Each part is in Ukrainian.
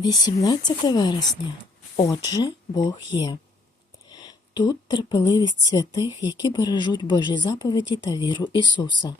18 вересня. Отже, Бог є. Тут терпеливість святих, які бережуть Божі заповіді та віру Ісуса.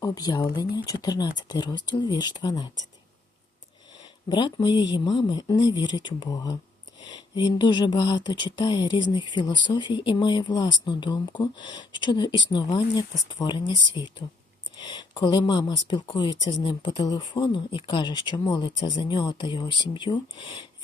Об'явлення, 14 розділ, вірш 12. Брат моєї мами не вірить у Бога. Він дуже багато читає різних філософій і має власну думку щодо існування та створення світу. Коли мама спілкується з ним по телефону і каже, що молиться за нього та його сім'ю,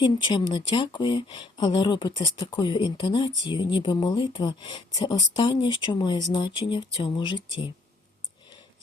він чемно дякує, але робить це з такою інтонацією, ніби молитва це останнє, що має значення в цьому житті.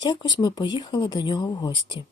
Якось ми поїхали до нього в гості.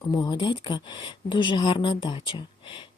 У мого дядька дуже гарна дача,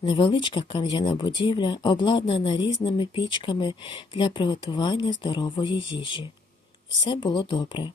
невеличка кам'яна будівля, обладнана різними пічками для приготування здорової їжі. Все було добре,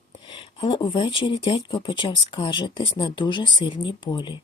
але увечері дядько почав скаржитись на дуже сильні болі.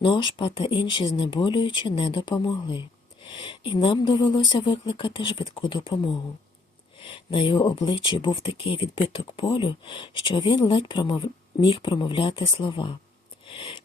Ножпа та інші знеболюючі не допомогли, і нам довелося викликати швидку допомогу. На його обличчі був такий відбиток болю, що він ледь промов... міг промовляти слова.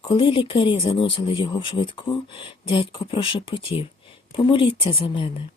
Коли лікарі заносили його в швидку, дядько прошепотів Помоліться за мене.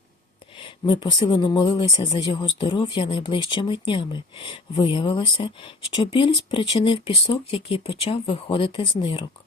Ми посилено молилися за його здоров'я найближчими днями. Виявилося, що біль спричинив пісок, який почав виходити з нирок.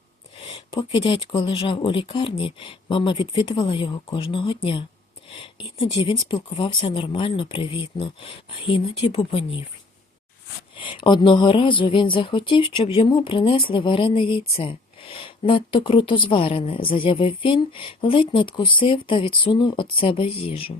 Поки дядько лежав у лікарні, мама відвідувала його кожного дня. Іноді він спілкувався нормально, привітно, а іноді бубонів. Одного разу він захотів, щоб йому принесли варене яйце. Надто круто зварене, заявив він, ледь надкусив та відсунув від себе їжу.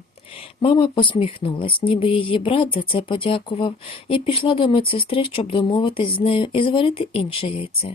Мама посміхнулась, ніби її брат за це подякував, і пішла до медсестри, щоб домовитись з нею і зварити інше яйце.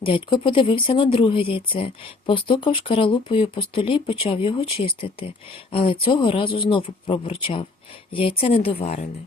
Дядько подивився на друге яйце, постукав шкаралупою по столі і почав його чистити, але цього разу знову пробурчав яйце недоварене.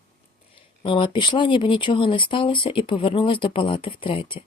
Мама пішла, ніби нічого не сталося, і повернулась до палати втретє.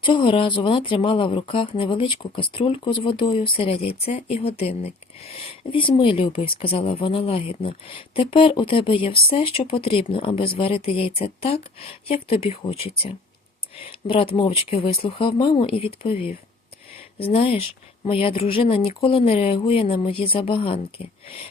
Цього разу вона тримала в руках невеличку каструльку з водою, сире яйце і годинник. Візьми, любий, сказала вона лагідно, тепер у тебе є все, що потрібно, аби зварити яйце так, як тобі хочеться. Брат мовчки вислухав маму і відповів Знаєш, моя дружина ніколи не реагує на мої забаганки.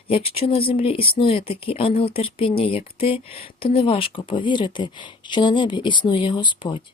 Якщо на землі існує такий ангел терпіння, як ти, то неважко повірити, що на небі існує Господь.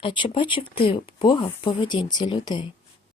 А чи бачив ти Бога в поведінці людей?